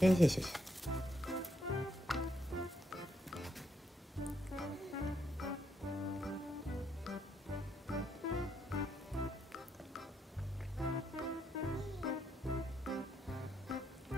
よしよしよし。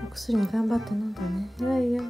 お薬に頑張って飲んだね。偉いよ。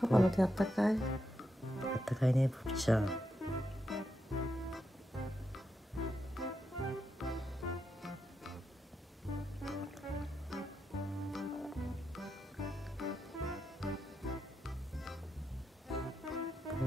パパの手あったかい？あったかいねポピちゃん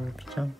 ポピちゃん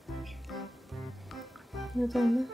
やだよね